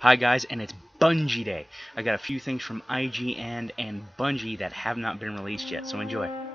Hi guys, and it's Bungie Day. I got a few things from IGN and Bungie that have not been released yet, so enjoy.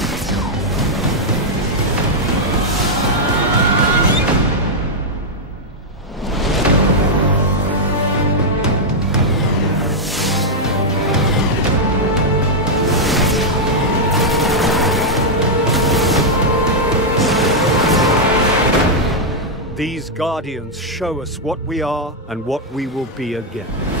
These guardians show us what we are and what we will be again.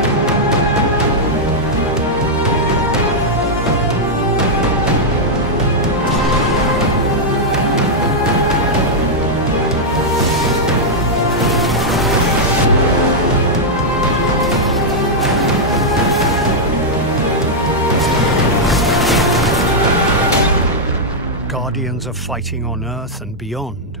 Are fighting on Earth and beyond.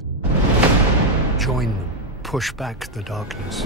Join them. Push back the darkness.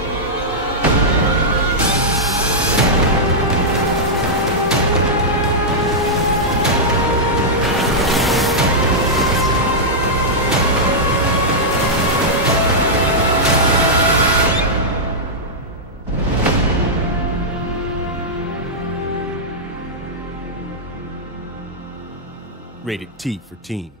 Rated T for Teen.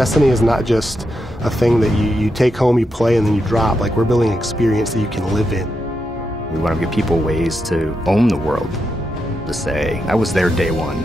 Destiny is not just a thing that you, you take home, you play, and then you drop. Like, we're building an experience that you can live in. We want to give people ways to own the world, to say, I was there day one.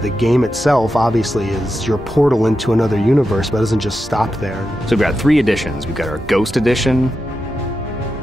The game itself, obviously, is your portal into another universe, but it doesn't just stop there. So we've got three editions. We've got our Ghost Edition,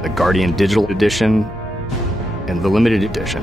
the Guardian Digital Edition, and the Limited Edition.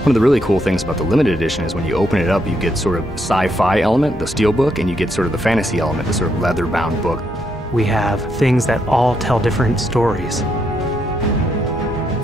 One of the really cool things about the limited edition is when you open it up, you get sort of sci-fi element, the steelbook, and you get sort of the fantasy element, the sort of leather-bound book. We have things that all tell different stories.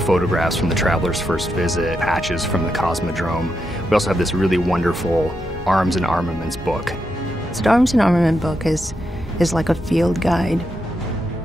Photographs from the traveler's first visit, patches from the Cosmodrome. We also have this really wonderful arms and armaments book. The Arms and Armament book is is like a field guide.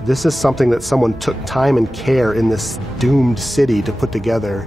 This is something that someone took time and care in this doomed city to put together.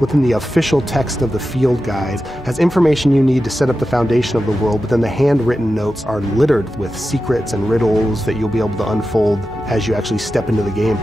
Within the official text of the field guide has information you need to set up the foundation of the world, but then the handwritten notes are littered with secrets and riddles that you'll be able to unfold as you actually step into the game.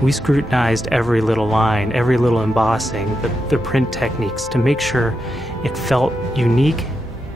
We scrutinized every little line, every little embossing, the, the print techniques to make sure it felt unique,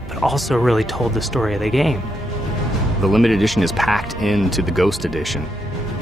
but also really told the story of the game. The limited edition is packed into the Ghost Edition.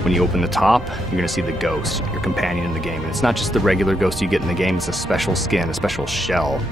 When you open the top, you're going to see the ghost, your companion in the game. And it's not just the regular ghost you get in the game, it's a special skin, a special shell.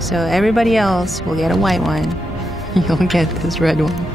So everybody else will get a white one. You'll get this red one.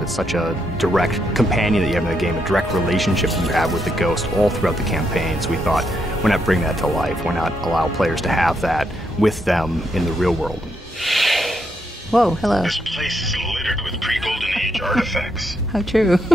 It's such a direct companion that you have in the game, a direct relationship you have with the ghost all throughout the campaign. So we thought, why not bring that to life? Why not allow players to have that with them in the real world? Whoa, hello. This place is littered with pre-Golden Age artifacts. How true.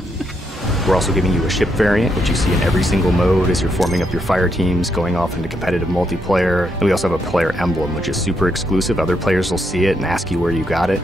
We're also giving you a ship variant, which you see in every single mode as you're forming up your fire teams, going off into competitive multiplayer. And we also have a player emblem, which is super exclusive. Other players will see it and ask you where you got it.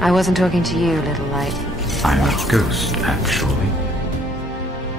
I wasn't talking to you, little light. I'm a ghost, actually.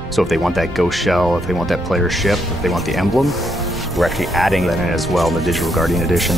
So if they want that ghost shell, if they want that player ship, if they want the emblem, we're actually adding that in as well in the Digital Guardian Edition.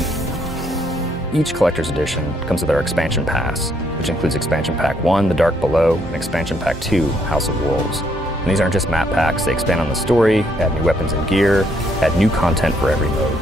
Each collector's edition comes with our expansion pass, which includes expansion pack 1, The Dark Below, and expansion pack 2, House of Wolves. And these aren't just map packs, they expand on the story, add new weapons and gear, add new content for every mode.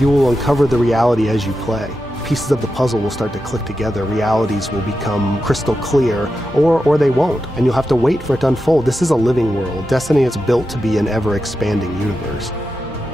You will uncover the reality as you play. Pieces of the puzzle will start to click together, realities will become crystal clear, or, or they won't, and you'll have to wait for it to unfold. This is a living world. Destiny is built to be an ever expanding universe.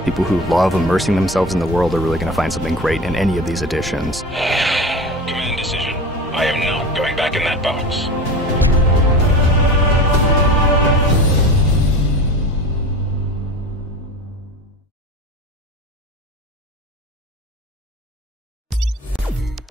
People who love immersing themselves in the world are really going to find something great in any of these editions. Command decision. I am not going back in that box.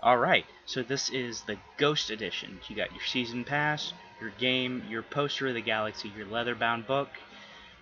Alright, so this is the Ghost Edition. You got your Season Pass, your game, your Poster of the Galaxy, your leather-bound book,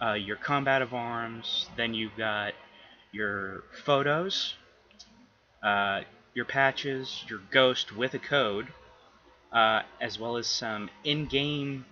uh, your Combat of Arms, then you've got your photos, uh, your patches, your Ghost with a code, uh, as well as some in-game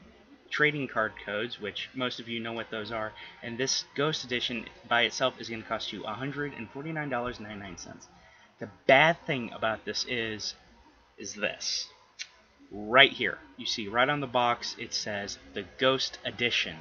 trading card codes, which most of you know what those are. And this Ghost Edition by itself is going to cost you $149.99. The bad thing about this is, is this. Right here, you see right on the box, it says the Ghost Edition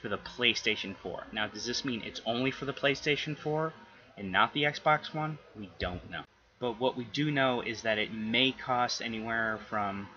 for the PlayStation 4. Now, does this mean it's only for the PlayStation 4 and not the Xbox One? We don't know. But what we do know is that it may cost anywhere from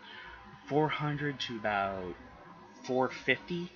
400 to about 450,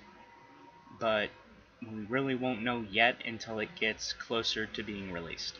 but we really won't know yet until it gets closer to being released.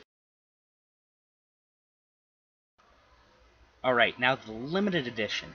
Alright, now the limited edition.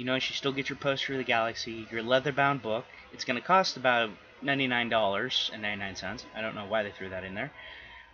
You notice you still get your poster of the galaxy, your leather-bound book. It's going to cost about $99.99. I don't know why they threw that in there.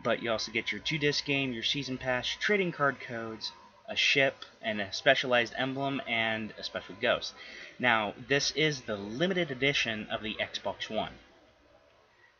But you also get your two-disc game, your season pass, your trading card codes, a ship, and a specialized emblem, and a special ghost. Now, this is the limited edition of the Xbox One.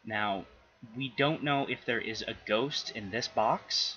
Now, we don't know if there is a ghost in this box,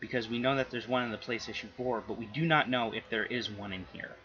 because we know that there's one in the PlayStation 4, but we do not know if there is one in here.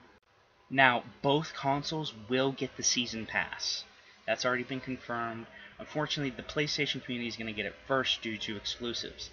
Now, both consoles will get the Season Pass. That's already been confirmed. Unfortunately, the PlayStation community is going to get it first due to exclusives.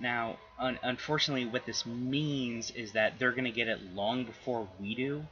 Now, un unfortunately, what this means is that they're going to get it long before we do.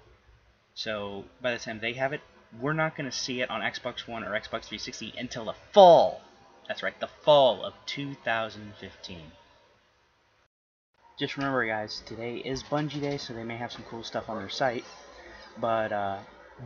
So, by the time they have it, we're not going to see it on Xbox One or Xbox 360 until the fall. That's right, the fall of 2015. Just remember, guys, today is Bungie Day, so they may have some cool stuff on their site. But uh,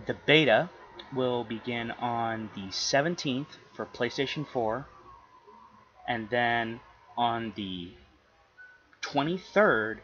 the beta will begin on the 17th for PlayStation 4, and then on the 23rd,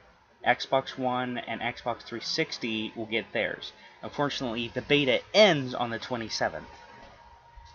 Xbox One and Xbox 360 will get theirs. Unfortunately, the beta ends on the 27th,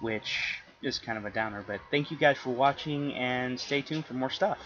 which is kind of a downer. But thank you guys for watching, and stay tuned for more stuff.